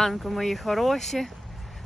Ранку, мої хороші,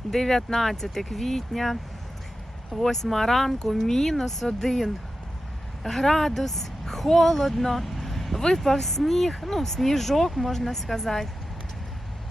19 квітня, 8 ранку, мінус один градус, холодно, випав сніг, ну, сніжок, можна сказати.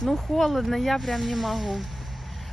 Ну, холодно, я прям не можу.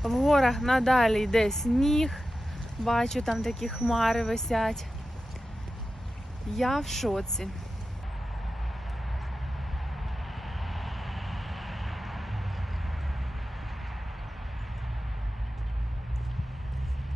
В горах надалі йде сніг, бачу, там такі хмари висять. Я в шоці.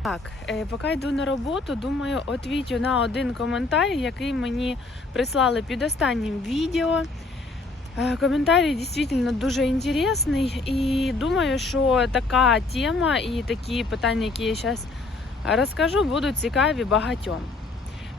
Так, е, поки йду на роботу, думаю, отвічу на один коментар, який мені прислали під останнім відео. Е, Коментарій дійсно дуже інтересний, і думаю, що така тема і такі питання, які я зараз розкажу, будуть цікаві багатьом.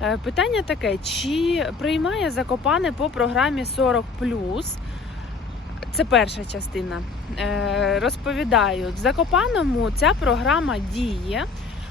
Е, Питання таке: чи приймає Закопане по програмі 40 Це перша частина. Розповідаю, в Закопаному ця програма діє,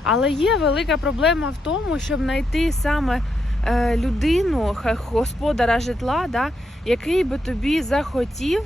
але є велика проблема в тому, щоб знайти саме е, людину, господара житла, да, який би тобі захотів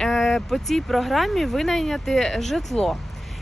е, по цій програмі винайняти житло.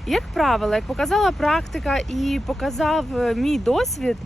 Як правило, як показала практика і показав е, мій досвід,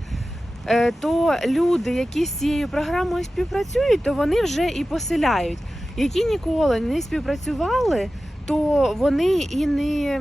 то люди, які з цією програмою співпрацюють, то вони вже і поселяють. Які ніколи не співпрацювали, то вони і не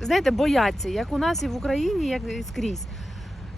знаєте, бояться, як у нас і в Україні, як і скрізь.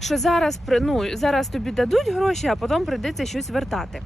Що зараз ну, зараз тобі дадуть гроші, а потім прийдеться щось вертати.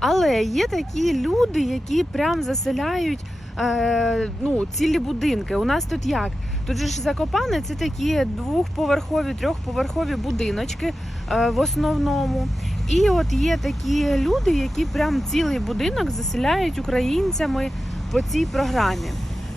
Але є такі люди, які прям заселяють е, ну, цілі будинки. У нас тут як? Тут же ж Закопане це такі двохповерхові, трьохповерхові будиночки е, в основному. І от є такі люди, які прям цілий будинок заселяють українцями по цій програмі.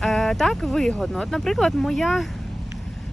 Е, так вигодно. От, наприклад, моя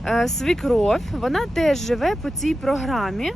е, свікров, вона теж живе по цій програмі.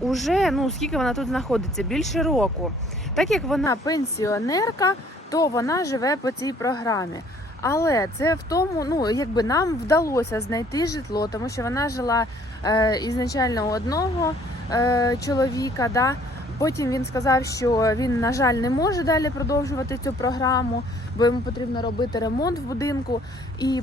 Уже ну скільки вона тут знаходиться? Більше року. Так як вона пенсіонерка, то вона живе по цій програмі. Але це в тому, ну якби нам вдалося знайти житло, тому що вона жила е, ізначально у одного е, чоловіка. Да? Потім він сказав, що він, на жаль, не може далі продовжувати цю програму, бо йому потрібно робити ремонт в будинку. І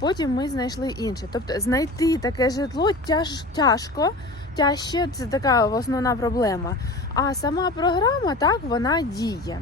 потім ми знайшли інше. Тобто знайти таке житло тяж, тяжко, тяжче це така основна проблема. А сама програма так вона діє.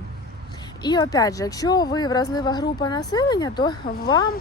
І опять же, якщо ви вразлива група населення, то вам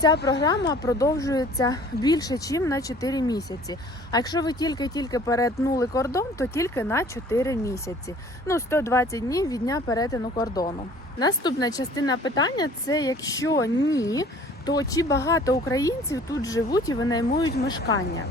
ця програма продовжується більше, ніж на 4 місяці. А якщо ви тільки-тільки перетнули кордон, то тільки на 4 місяці. Ну, 120 днів від дня перетину кордону. Наступна частина питання це якщо ні, то чи багато українців тут живуть і винаймують мешкання?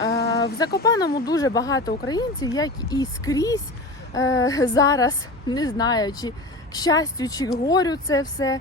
Е, В Закопаному дуже багато українців, як і скрізь е, зараз, не знаю, чи к щастю, чи к горю це все.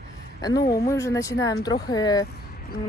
Ну, ми вже починаємо трохи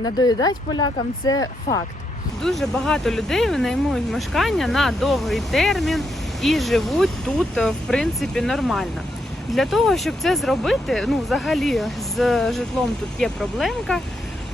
надоїдати полякам, це факт. Дуже багато людей винаймують мешкання на довгий термін і живуть тут, е, в принципі, нормально. Для того, щоб це зробити, ну, взагалі з житлом тут є проблемка,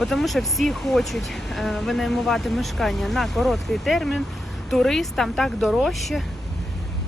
тому що всі хочуть е, винаймувати мешкання на короткий термін, туристам так дорожче.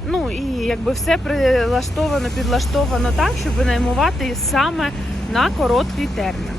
Ну і якби все прилаштовано, підлаштовано так, щоб винаймувати саме на короткий термін.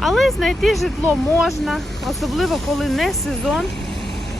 Але знайти житло можна, особливо коли не сезон,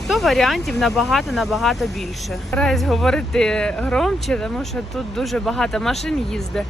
то варіантів набагато набагато більше. Стараюсь говорити громче, тому що тут дуже багато машин їздить,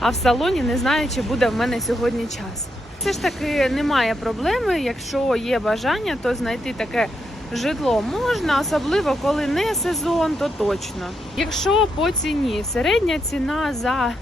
а в салоні не знаю, чи буде в мене сьогодні час. Все ж таки немає проблеми, якщо є бажання, то знайти таке житло можна, особливо коли не сезон, то точно. Якщо по ціні середня ціна за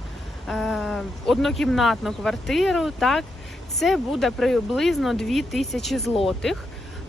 однокімнатну квартиру, так це буде приблизно 2000 злотих.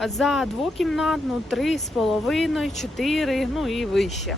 За двокімнатну 3,5, 4, ну і вище.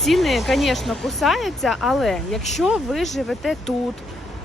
Ціни, звісно, кусаються, але якщо ви живете тут,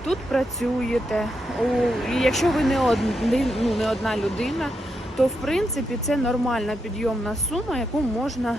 тут працюєте, і якщо ви не, один, ну, не одна людина, то в принципі це нормальна підйомна сума, яку можна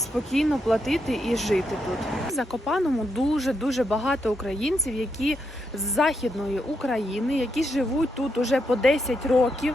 спокійно платити і жити тут. В Закопаному дуже дуже багато українців, які з західної України, які живуть тут уже по 10 років,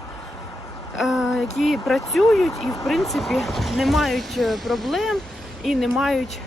е, які працюють і в принципі не мають е, проблем і не мають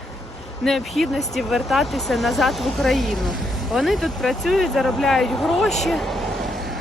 необхідності вертатися назад в Україну. Вони тут працюють, заробляють гроші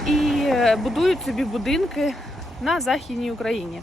і е, будують собі будинки на Західній Україні.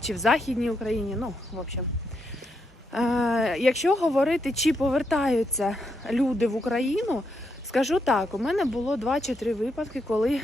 Чи в Західній Україні, ну, в общем. Е, якщо говорити, чи повертаються люди в Україну, скажу так: у мене було два чи три випадки, коли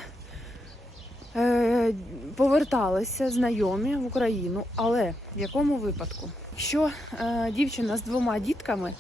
е, поверталися знайомі в Україну. Але в якому випадку? Якщо е, дівчина з двома дітками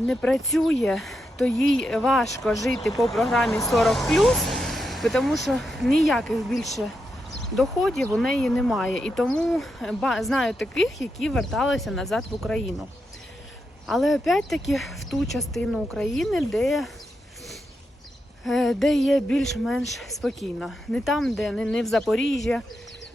не працює, то їй важко жити по програмі 40 тому що ніяких більше доходів у неї немає. І тому е, знаю таких, які верталися назад в Україну. Але опять-таки в ту частину України, де, е, де є більш-менш спокійно. Не там, де не, не в Запоріжжя,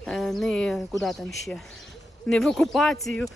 е, не куди там ще, не в окупацію,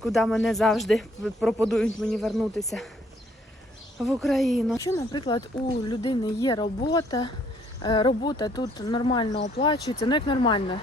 куди мене завжди пропонують мені вернутися в Україну. Якщо, наприклад, у людини є робота, робота тут нормально оплачується, ну як нормально.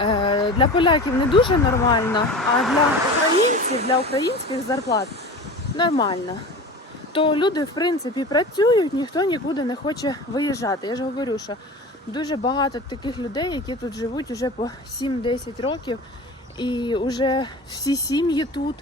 Е, Для поляків не дуже нормально, а для українців, для українських зарплат нормально. То люди, в принципі, працюють, ніхто нікуди не хоче виїжджати. Я ж говорю, що дуже багато таких людей, які тут живуть уже по 7-10 років, і вже всі сім'ї тут,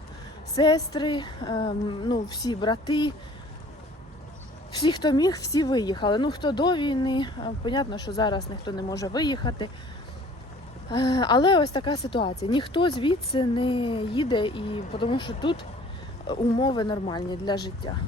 сестри, ем, ну, всі брати, всі, хто міг, всі виїхали. Ну, хто до війни, е, понятно, що зараз ніхто не може виїхати. Е, Але ось така ситуація. Ніхто звідси не їде, і тому що тут умови нормальні для життя.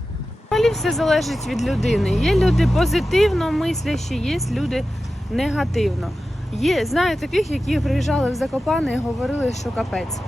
Взагалі все залежить від людини. Є люди позитивно мислящі, є люди негативно. Є, знаю таких, які приїжджали в Закопане і говорили, що капець.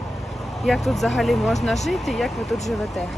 Як тут взагалі можна жити, як ви тут живете.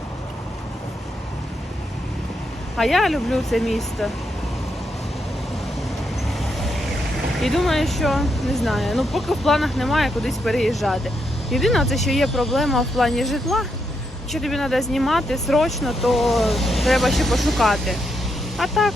А я люблю це місто. І думаю, що не знаю, ну поки в планах немає кудись переїжджати. Єдине, це що є проблема в плані житла. Якщо тобі треба знімати срочно, то треба ще пошукати. А так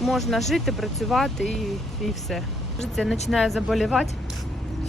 можна жити, працювати і, і все. Це починає заболівати.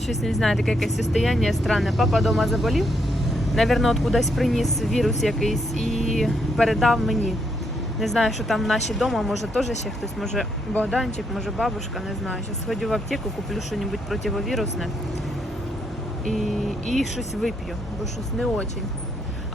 Щось не знаю, таке якесь состояние странне. Папа вдома заболів. Навірно, от кудись приніс вірус якийсь і передав мені. Не знаю, що там наші дома, може теж ще хтось, може Богданчик, може бабушка, не знаю. Зараз сходю в аптеку, куплю щось противовірусне і, і щось вип'ю, бо щось не очень.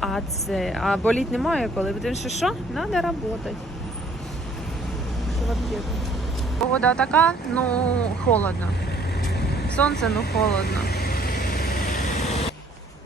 А це, а боліть немає коли, тому що що? Треба працювати. В аптеку. Погода така, ну холодно. Сонце, ну холодно.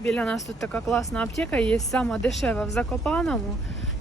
Біля нас тут така класна аптека, є сама дешева в Закопаному.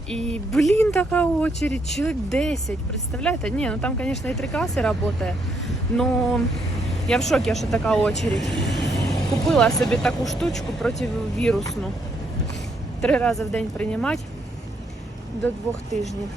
І, блін, така очередь, чоловік 10, представляєте? Ні, ну там, звісно, і три каси працює, но я в шокі, що така очередь. Купила собі таку штучку противовірусну. Три рази в день приймати до двох тижнів.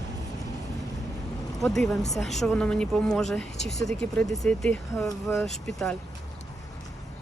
Подивимося, що воно мені поможе. Чи все-таки прийдеться йти е, в шпиталь.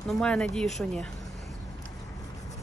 Ну, маю надію, що ні.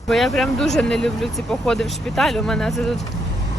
Бо я прям дуже не люблю ці походи в шпиталь. У мене це тут,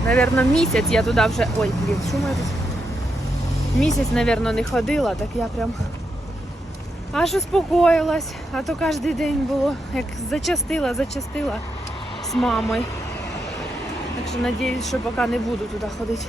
мабуть, місяць я туди вже. Ой, блін, що мене тут? Місяць, мабуть, не ходила, так я прям аж успокоїлась. А то кожен день було, як зачастила, зачастила з мамою. Так що надіюсь, що поки не буду туди ходити.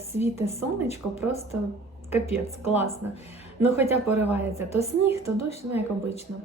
Світе сонечко, просто капець, класно. Ну, хоча поривається то сніг, то дощ, ну як обично.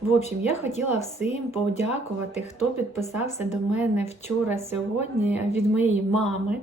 В общем, я хотіла всім подякувати, хто підписався до мене вчора сьогодні від моєї мами.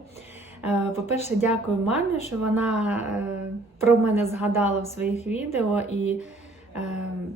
Е, По-перше, дякую мамі, що вона е, про мене згадала в своїх відео. І е,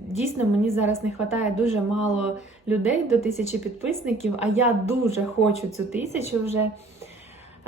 дійсно мені зараз не вистачає дуже мало людей до тисячі підписників, а я дуже хочу цю тисячу вже.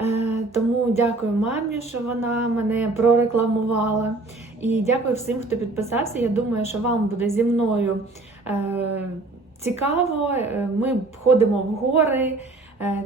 Е, Тому дякую мамі, що вона мене прорекламувала. І дякую всім, хто підписався. Я думаю, що вам буде зі мною е, цікаво. Е, Ми ходимо в гори,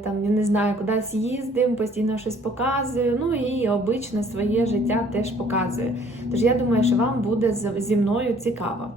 там я не знаю, кудись їздимо, постійно щось показую. Ну і обично своє життя теж показую. Тож я думаю, що вам буде зі мною цікаво.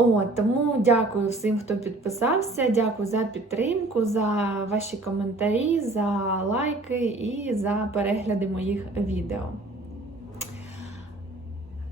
От, тому дякую всім, хто підписався. Дякую за підтримку, за ваші коментарі, за лайки і за перегляди моїх відео.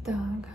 Так.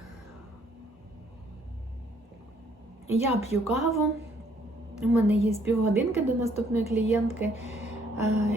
Я п'ю каву. У мене є півгодинки до наступної клієнтки.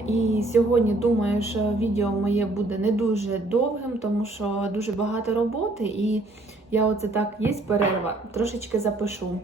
І сьогодні думаю, що відео моє буде не дуже довгим, тому що дуже багато роботи, і я оце так є перерва, трошечки запишу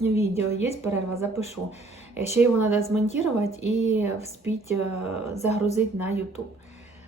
відео, є перерва, запишу. Е, Ще його треба змонтувати і вспіть е, загрузити на YouTube.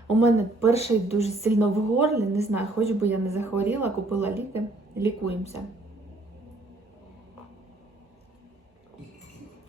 У мене перший дуже сильно в горлі, не знаю, хоч би я не захворіла, купила ліки, лікуємося.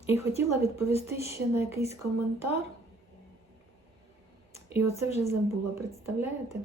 І хотіла відповісти ще на якийсь коментар. І оце вже забула, представляєте?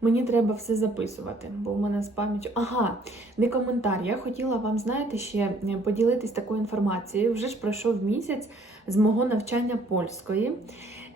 Мені треба все записувати, бо в мене з пам'яттю. Ага, не коментар. Я хотіла вам, знаєте, ще поділитись такою інформацією. Вже ж пройшов місяць з мого навчання польської,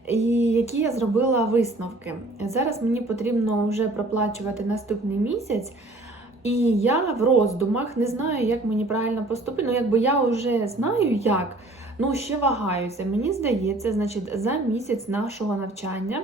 і які я зробила висновки. Зараз мені потрібно вже проплачувати наступний місяць. І я в роздумах не знаю, як мені правильно поступити. Ну, якби я вже знаю як, ну ще вагаюся. Мені здається, значить, за місяць нашого навчання.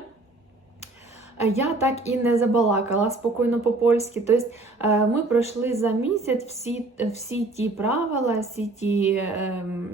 е, Я так і не забалакала спокійно по-польськи. Тобто е, ми пройшли за місяць всі, всі ті правила, всі ті, ем,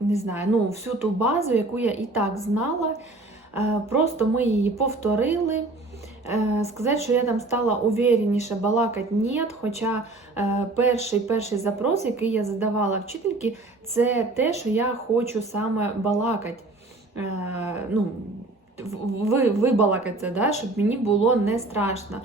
не знаю, ну, всю ту базу, яку я і так знала. Е, Просто ми її повторили. Е, Сказати, що я там стала увереніше балакати, ні. Хоча е, перший перший запрос, який я задавала вчительки, це те, що я хочу саме балакати. Е, ну, в- ви, вибалакати да, щоб мені було не страшно.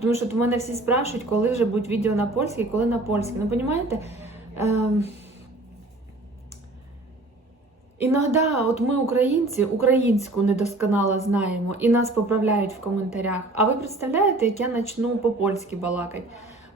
Тому що у мене всі спрашують, коли вже будуть відео на польській, коли на польській. Ну, розумієте? Іноді, от ми, українці, українську недосконало знаємо і нас поправляють в коментарях. А ви представляєте, як я почну по-польськи балакати?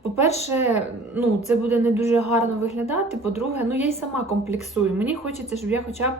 По-перше, ну це буде не дуже гарно виглядати. По-друге, ну я й сама комплексую. Мені хочеться, щоб я хоча б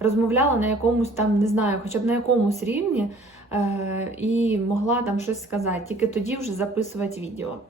розмовляла на якомусь там, не знаю, хоча б на якомусь рівні е- і могла там щось сказати. Тільки тоді вже записувати відео.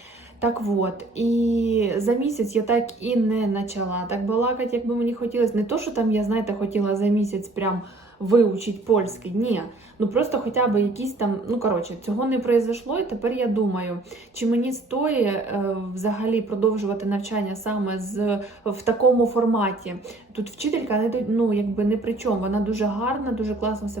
Так от, і за місяць я так і не почала так балакати, як би мені хотілося. Не то, що там я, знаєте, хотіла за місяць прям вивчити польський. Ні. Ну просто хоча б якісь там, ну коротше, цього не произошло. І тепер я думаю, чи мені стоїть е, взагалі продовжувати навчання саме з в такому форматі. Тут вчителька не ну, якби не при чому. Вона дуже гарна, дуже класно все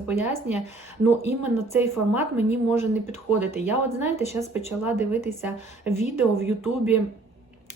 пояснює. Ну іменно цей формат мені може не підходити. Я, от знаєте, зараз почала дивитися відео в Ютубі.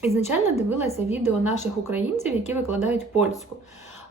Ізначально дивилася відео наших українців, які викладають польську.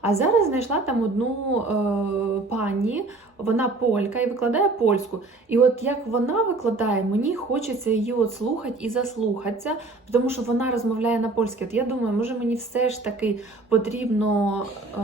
А зараз знайшла там одну е, пані, вона полька і викладає польську. І от як вона викладає, мені хочеться її от слухати і заслухатися, тому що вона розмовляє на польській. От я думаю, може мені все ж таки потрібно е,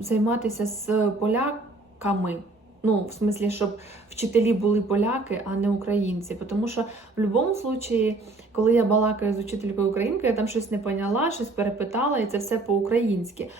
займатися з поляками. Ну, в смислі, щоб вчителі були поляки, а не українці. Тому що в будь-якому випадку, коли я балакаю з учителькою українкою, я там щось не поняла, щось перепитала, і це все по-українськи.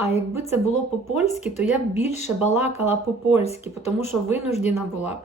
А якби це було по-польськи, то я б більше балакала по-польськи, тому що винуждена була. б.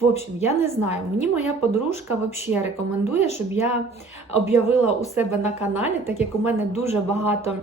В общем, я не знаю. Мені моя подружка взагалі рекомендує, щоб я об'явила у себе на каналі, так як у мене дуже багато.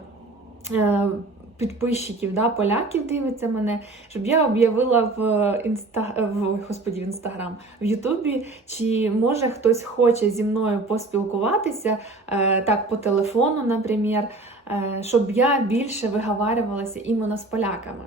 Е- Підписчиків, да, поляків дивиться мене, щоб я об'явила в інста в господі в інстаграм в Ютубі, чи може хтось хоче зі мною поспілкуватися е, так по телефону, наприклад, е, щоб я більше виговарювалася іменно з поляками.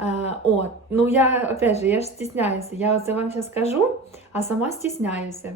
Е, от, ну я опять же, я ж стісняюся. Я це вам зараз скажу, а сама стісняюся.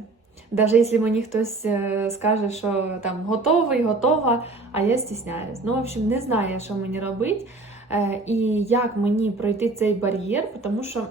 Навіть якщо мені хтось е, скаже, що там готовий, готова, а я стісняюсь. Ну, в общем, не знаю, що мені робити е, і як мені пройти цей бар'єр, тому що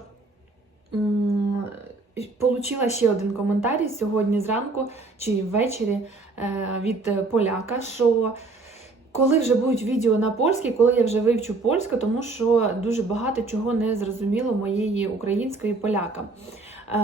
Получила ще один коментар сьогодні зранку чи ввечері е, від поляка, що коли вже будуть відео на польській, коли я вже вивчу польську, тому що дуже багато чого не зрозуміло моєї української поляка. Е,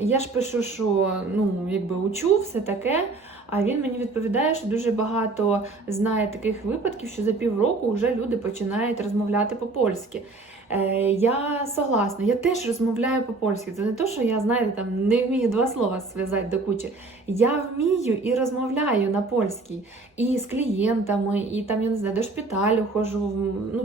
я ж пишу, що ну, якби учу, все таке. А він мені відповідає, що дуже багато знає таких випадків, що за півроку вже люди починають розмовляти по-польськи. Е, я согласна, я теж розмовляю по-польськи. Це не то, що я, знаєте, там не вмію два слова зв'язати до кучі. Я вмію і розмовляю на польській, і з клієнтами, і там, я не знаю, до шпиталю ходжу. Ну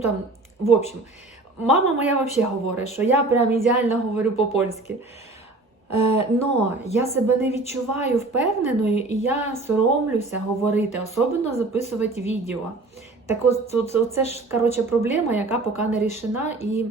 там, в общем, мама моя взагалі говорить, що я прям ідеально говорю по-польськи. Е, Но я себе не відчуваю впевненою, і я соромлюся говорити, особливо записувати відео. Так от, це, ж коротше, проблема, яка поки не рішена, і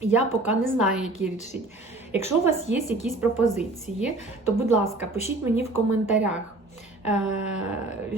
я поки не знаю, які рішити. Якщо у вас є якісь пропозиції, то, будь ласка, пишіть мені в коментарях,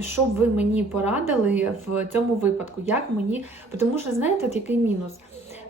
що б ви мені порадили в цьому випадку, як мені. Тому що, знаєте, от який мінус?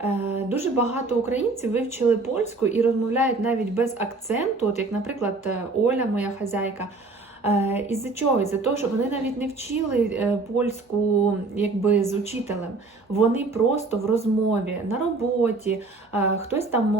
Е, Дуже багато українців вивчили польську і розмовляють навіть без акценту, от як, наприклад, е, Оля, моя хазяйка. Е, Із-за чого? Із-за того, що вони навіть не вчили е, польську якби з учителем. Вони просто в розмові на роботі, е, хтось там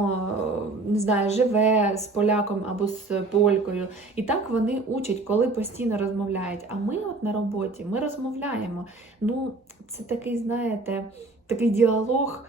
не знаю, живе з поляком або з полькою. І так вони учать, коли постійно розмовляють. А ми от на роботі ми розмовляємо. Ну, це такий, знаєте, такий діалог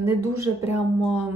не дуже прямо.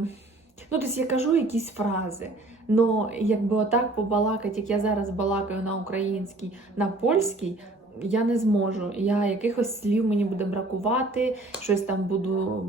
Ну, тобто я кажу якісь фрази. Но якби отак побалакати, як я зараз балакаю на українській, на польській, я не зможу. Я якихось слів мені буде бракувати, щось там буду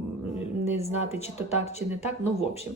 не знати, чи то так, чи не так. Ну, в общем,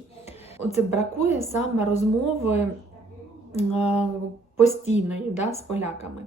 оце бракує саме розмови постійної да, з поляками.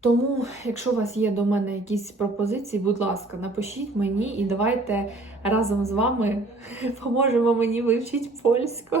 Тому, якщо у вас є до мене якісь пропозиції, будь ласка, напишіть мені і давайте разом з вами поможемо мені вивчити польську.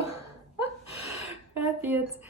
Капець.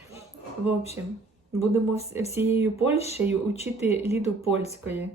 В общем, будемо всією Польщею учити Ліду польської.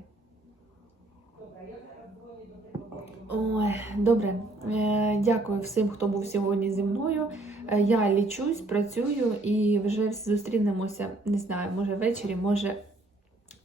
Ой, добре. Е, Дякую всім, хто був сьогодні зі мною. Е, Я лічусь, працюю і вже зустрінемося, не знаю, може ввечері, може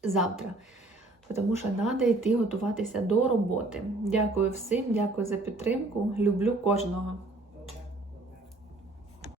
завтра. Тому що треба йти готуватися до роботи. Дякую всім, дякую за підтримку. Люблю кожного.